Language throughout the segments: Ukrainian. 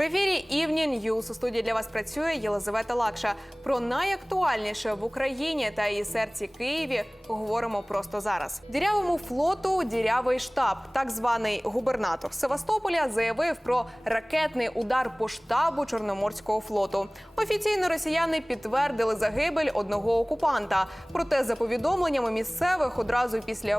В ефірі Evening News. у студії для вас працює Єлизавета Лакша. Про найактуальніше в Україні та її серці Києві говоримо просто зараз. Дірявому флоту дірявий штаб, так званий губернатор Севастополя, заявив про ракетний удар по штабу Чорноморського флоту. Офіційно росіяни підтвердили загибель одного окупанта. Проте, за повідомленнями місцевих, одразу після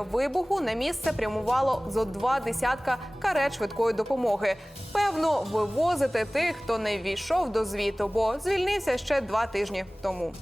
вибуху на місце прямувало зо два десятка карет швидкої допомоги. Певно, вивозити тих, хто не ввійшов до звіту, бо звільнився ще два тижні тому.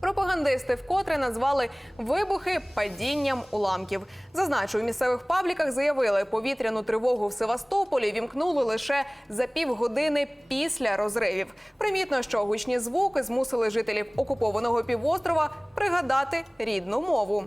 Пропагандисти вкотре назвали вибухи падінням уламків. Зазначу, у місцевих пабліках заявили, повітряну тривогу в Севастополі вімкнули лише за півгодини після розривів. Примітно, що гучні звуки змусили жителів окупованого півострова пригадати рідну мову.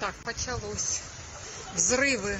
Так, почалось. Взрывы,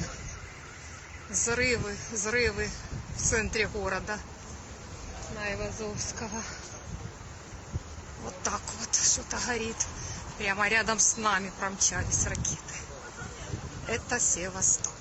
взрывы, взрывы в центре города Найвазовского. Вот так вот что-то горит. Прямо рядом с нами промчались ракеты. Это Севастополь.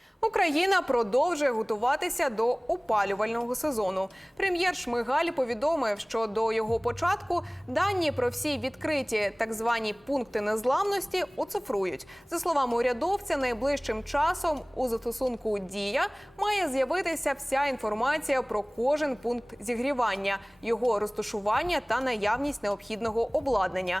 Україна продовжує готуватися до опалювального сезону. Прем'єр Шмигаль повідомив, що до його початку дані про всі відкриті так звані пункти незламності оцифрують. За словами урядовця, найближчим часом у застосунку Дія має з'явитися вся інформація про кожен пункт зігрівання, його розташування та наявність необхідного обладнання.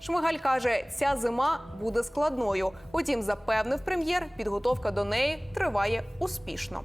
Шмигаль каже, ця зима буде складною. Утім, запевнив прем'єр, підготовка до неї триває успішно.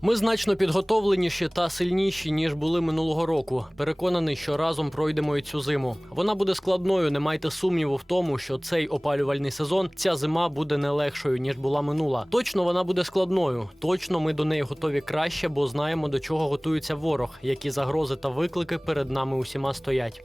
Ми значно підготовленіші та сильніші ніж були минулого року. Переконаний, що разом пройдемо і цю зиму. Вона буде складною. Не майте сумніву в тому, що цей опалювальний сезон, ця зима буде не легшою ніж була минула. Точно вона буде складною. Точно ми до неї готові краще, бо знаємо до чого готується ворог, які загрози та виклики перед нами усіма стоять.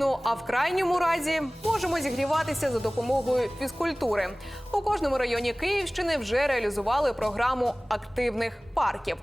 Ну а в крайньому разі можемо зігріватися за допомогою фізкультури. У кожному районі Київщини вже реалізували програму активних парків.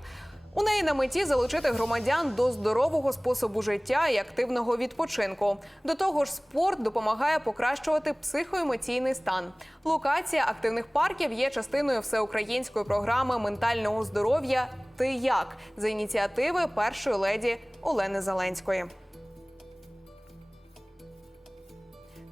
У неї на меті залучити громадян до здорового способу життя і активного відпочинку. До того ж, спорт допомагає покращувати психоемоційний стан. Локація активних парків є частиною всеукраїнської програми ментального здоров'я Ти як за ініціативи першої леді Олени Зеленської.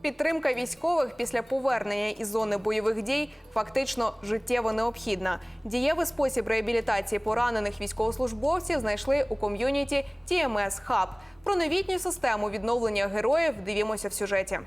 Підтримка військових після повернення із зони бойових дій фактично життєво необхідна. Дієвий спосіб реабілітації поранених військовослужбовців знайшли у ком'юніті TMS Hub. Про новітню систему відновлення героїв дивімося в сюжеті.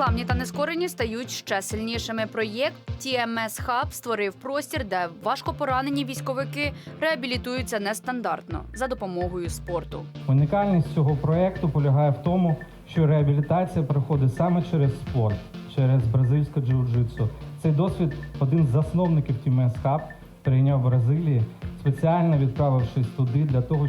Незламні та нескорені стають ще сильнішими. Проєкт TMS Hub створив простір, де важкопоранені військовики реабілітуються нестандартно за допомогою спорту. Унікальність цього проекту полягає в тому, що реабілітація проходить саме через спорт, через бразильське джиу-джитсу. Цей досвід один з засновників TMS Hub прийняв в Бразилії, спеціально відправившись туди для того,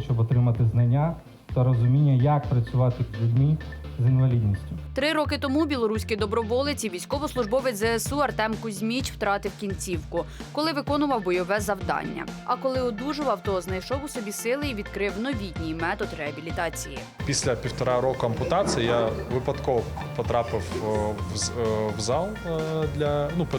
щоб отримати знання та розуміння, як працювати з людьми з інвалідністю. Три роки тому білоруський доброволець і військовослужбовець ЗСУ Артем Кузьміч втратив кінцівку, коли виконував бойове завдання. А коли одужував, то знайшов у собі сили і відкрив новітній метод реабілітації. Після півтора року ампутації я випадково потрапив в, е, в зал е, для ну по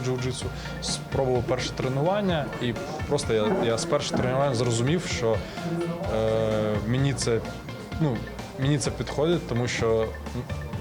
джиу-джитсу, спробував перше тренування, і просто я, я з першого тренування зрозумів, що е, мені це ну. Мені це підходить, тому що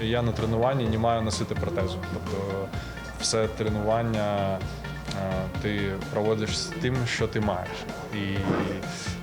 я на тренуванні не маю носити протезу. Тобто все тренування е, ти проводиш з тим, що ти маєш. І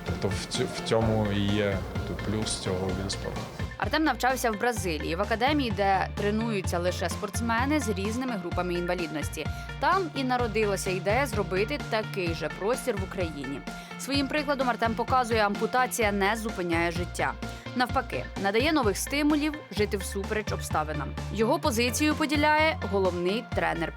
тобто в цьому і є плюс цього виду спорту. Артем навчався в Бразилії в академії, де тренуються лише спортсмени з різними групами інвалідності. Там і народилася ідея зробити такий же простір в Україні. Своїм прикладом Артем показує, ампутація не зупиняє життя. Навпаки, надає нових стимулів жити всупереч обставинам. Його позицію поділяє головний тренер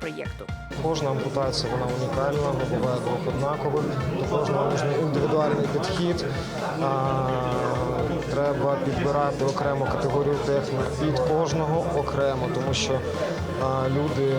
проєкту. Кожна ампутація вона унікальна, не буває двох однакових. До кожного нужен індивідуальний підхід. Треба підбирати окрему категорію технік під кожного окремо, тому що люди,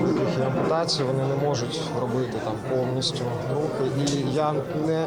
яких є ампутація, вони не можуть робити там повністю рухи. І я не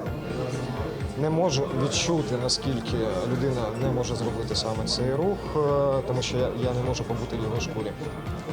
не можу відчути, наскільки людина не може зробити саме цей рух, е, тому що я, я не можу побути в його шкурі.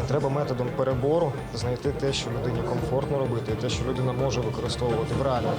Треба методом перебору знайти те, що людині комфортно робити, і те, що людина може використовувати в реальних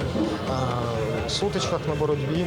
сутичках на боротьбі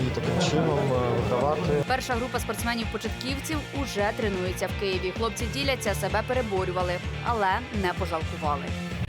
і таким чином е, вигравати. Перша група спортсменів-початківців уже тренується в Києві. Хлопці діляться, себе переборювали, але не пожалкували.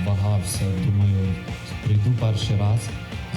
вагався, думаю, прийду перший раз,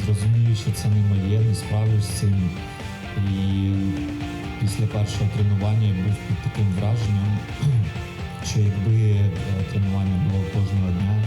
зрозумію, що це не моє, не справлюсь з цим. І після першого тренування я був під таким враженням, що якби е, тренування було кожного дня,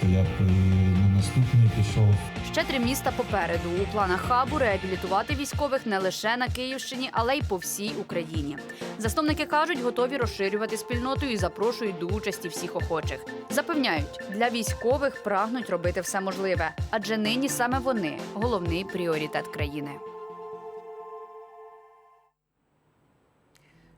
то я б на наступний пішов. Ще три міста попереду. У планах хабу реабілітувати військових не лише на Київщині, але й по всій Україні. Засновники кажуть, готові розширювати спільноту і запрошують до участі всіх охочих. Запевняють, для військових прагнуть робити все можливе, адже нині саме вони головний пріоритет країни.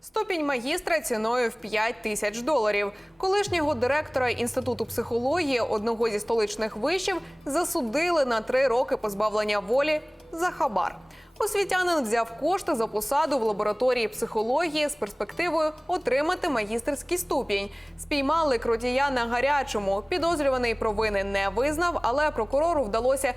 Ступінь магістра ціною в 5 тисяч доларів. Колишнього директора інституту психології одного зі столичних вишів засудили на три роки позбавлення волі за хабар. Освітянин взяв кошти за посаду в лабораторії психології з перспективою отримати магістерський ступінь. Спіймали кротія на гарячому. Підозрюваний провини не визнав, але прокурору вдалося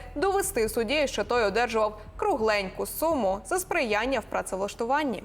довести судді, що той одержував кругленьку суму за сприяння в працевлаштуванні.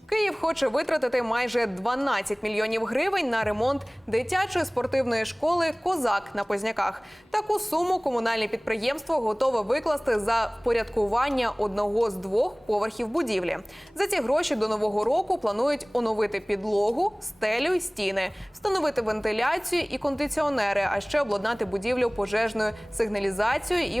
Київ хоче витратити майже 12 мільйонів гривень на ремонт дитячої спортивної школи Козак на Позняках. Таку суму комунальне підприємство готове викласти за впорядкування одного з двох поверхів будівлі. За ці гроші до нового року планують оновити підлогу, стелю й стіни, встановити вентиляцію і кондиціонери, а ще обладнати будівлю пожежною сигналізацією і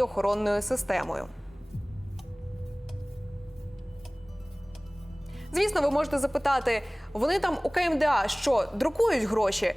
охоронною системою. Звісно, ви можете запитати, вони там у КМДА що друкують гроші?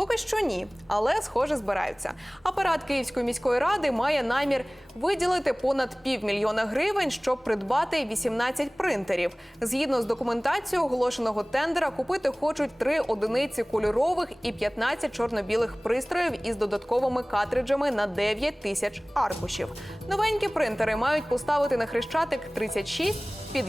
Поки що ні, але схоже збираються. Апарат Київської міської ради має намір виділити понад півмільйона гривень, щоб придбати 18 принтерів. Згідно з документацією оголошеного тендера, купити хочуть три одиниці кольорових і 15 чорно-білих пристроїв із додатковими картриджами на 9 тисяч аркушів. Новенькі принтери мають поставити на хрещатик 36 під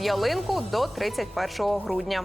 ялинку до 31 грудня.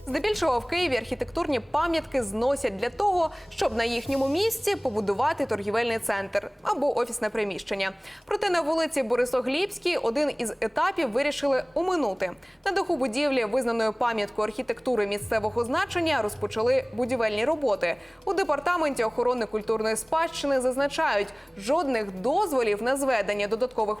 Здебільшого в Києві архітектурні пам'ятки зносять для того, щоб на їхньому місці побудувати торгівельний центр або офісне приміщення. Проте на вулиці Борисоглібській один із етапів вирішили оминути. На даху будівлі, визнаної пам'яткою архітектури місцевого значення, розпочали будівельні роботи. У департаменті охорони культурної спадщини зазначають, жодних дозволів на зведення додаткових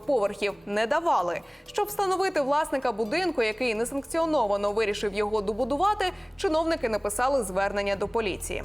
поверхів не давали. Щоб встановити власника будинку, який несанкціоновано вирішив його добудувати, чиновники написали звернення до поліції.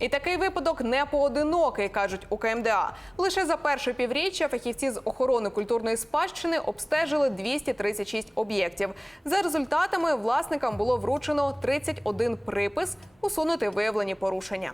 І такий випадок не поодинокий, кажуть у КМДА. Лише за перше півріччя фахівці з охорони культурної спадщини обстежили 236 об'єктів. За результатами власникам було вручено 31 припис усунути виявлені порушення.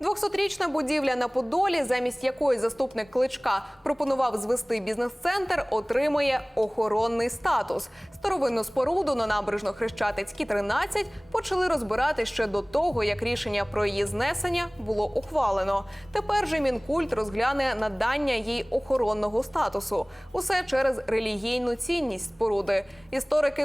Двохсотрічна будівля на Подолі, замість якої заступник кличка пропонував звести бізнес-центр, отримує охоронний статус. Старовинну споруду на набережно Хрещатицькій 13 почали розбирати ще до того, як рішення про її знесення було ухвалено. Тепер же мінкульт розгляне надання їй охоронного статусу. Усе через релігійну цінність споруди. Історики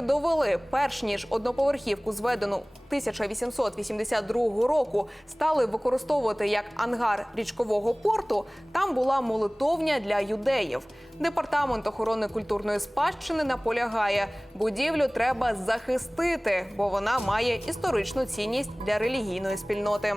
довели, перш ніж одноповерхівку зведену 1882 року стали використовувати як ангар річкового порту. Там була молитовня для юдеїв. Департамент охорони культурної спадщини наполягає, будівлю треба захистити, бо вона має історичну цінність для релігійної спільноти.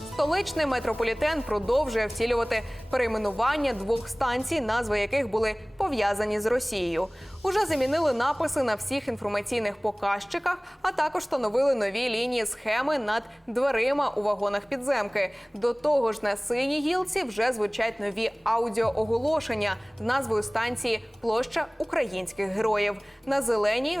Столичний метрополітен продовжує втілювати перейменування двох станцій, назви яких були пов'язані з Росією. Уже замінили написи на всіх інформаційних показчиках, а також встановили нові лінії схеми над дверима у вагонах підземки. До того ж, на синій гілці вже звучать нові аудіооголошення з назвою станції Площа українських героїв. На зеленій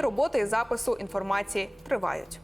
роботи запису інформації тривають.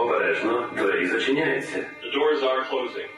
Обережно, двері зачиняються. The doors are closing.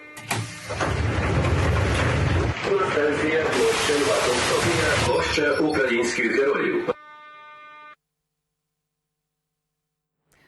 Станція площа Льва Софія, Площа українських героїв.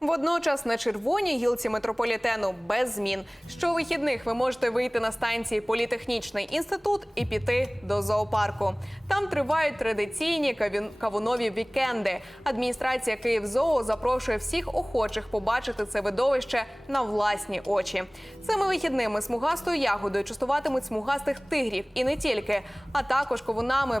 Водночас на червоній гілці метрополітену без змін. Щовихідних ви можете вийти на станції Політехнічний інститут і піти до зоопарку. Там тривають традиційні кавунові вікенди. Адміністрація Київзоо запрошує всіх охочих побачити це видовище на власні очі. Цими вихідними смугастою ягодою частуватимуть смугастих тигрів і не тільки, а також ковунами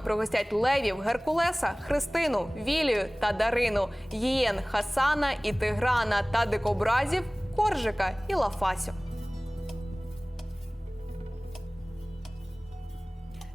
пригостять левів, Геркулеса, Христину, Вілію та Дарину, гієн Хасана і Тиграна та дикобразів Коржика і Лафасю.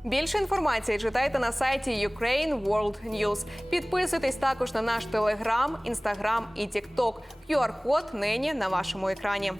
Більше інформації читайте на сайті Ukraine World News. Підписуйтесь також на наш телеграм, інстаграм і тікток. QR-код нині на вашому екрані.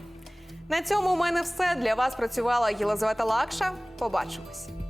На цьому у мене все для вас працювала Єлизавета Лакша. Побачимось.